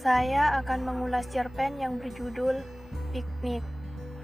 Saya akan mengulas cerpen yang berjudul Piknik,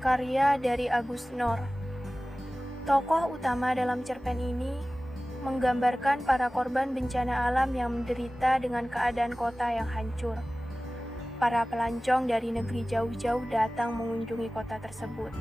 karya dari Agus Nor. Tokoh utama dalam cerpen ini menggambarkan para korban bencana alam yang menderita dengan keadaan kota yang hancur. Para pelancong dari negeri jauh-jauh datang mengunjungi kota tersebut.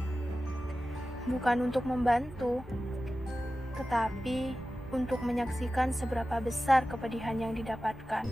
Bukan untuk membantu, tetapi untuk menyaksikan seberapa besar kepedihan yang didapatkan.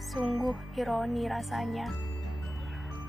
Sungguh ironi rasanya.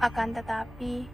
Akan tetapi,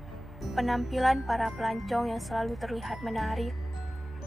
penampilan para pelancong yang selalu terlihat menarik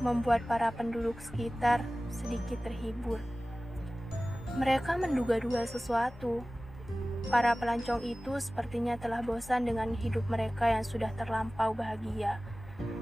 membuat para penduduk sekitar sedikit terhibur. Mereka menduga-duga sesuatu. Para pelancong itu sepertinya telah bosan dengan hidup mereka yang sudah terlampau bahagia,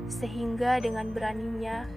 sehingga dengan beraninya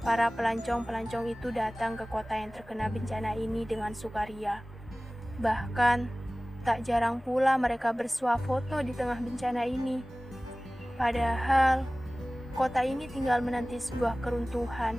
para pelancong-pelancong itu datang ke kota yang terkena bencana ini dengan sukaria. Bahkan, tak jarang pula mereka bersuah foto di tengah bencana ini. Padahal, kota ini tinggal menanti sebuah keruntuhan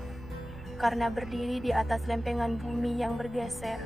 karena berdiri di atas lempengan bumi yang bergeser.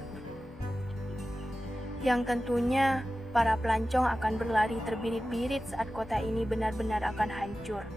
Yang tentunya, para pelancong akan berlari terbirit-birit saat kota ini benar-benar akan hancur.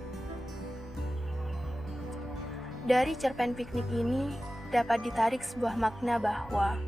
Dari cerpen piknik ini dapat ditarik sebuah makna bahwa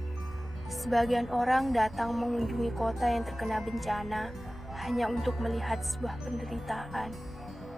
Sebagian orang datang mengunjungi kota yang terkena bencana hanya untuk melihat sebuah penderitaan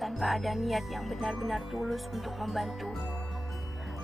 tanpa ada niat yang benar-benar tulus untuk membantu.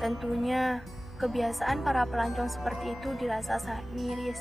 Tentunya, kebiasaan para pelancong seperti itu dirasa sangat miris,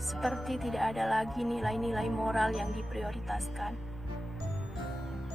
seperti tidak ada lagi nilai-nilai moral yang diprioritaskan.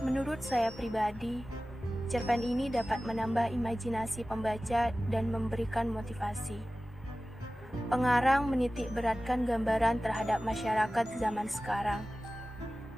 Menurut saya pribadi, cerpen ini dapat menambah imajinasi pembaca dan memberikan motivasi. Pengarang menitik beratkan gambaran terhadap masyarakat zaman sekarang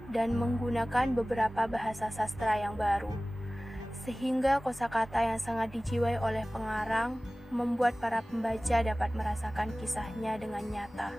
dan menggunakan beberapa bahasa sastra yang baru, sehingga kosakata yang sangat dijiwai oleh pengarang membuat para pembaca dapat merasakan kisahnya dengan nyata.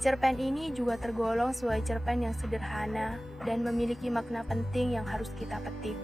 Cerpen ini juga tergolong sebagai cerpen yang sederhana dan memiliki makna penting yang harus kita petik.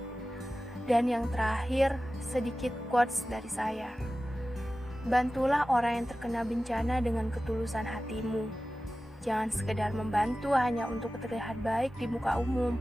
Dan yang terakhir, sedikit quotes dari saya. Bantulah orang yang terkena bencana dengan ketulusan hatimu. Jangan sekedar membantu hanya untuk terlihat baik di muka umum.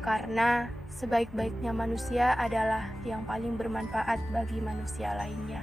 Karena sebaik-baiknya manusia adalah yang paling bermanfaat bagi manusia lainnya.